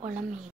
Hola amigos.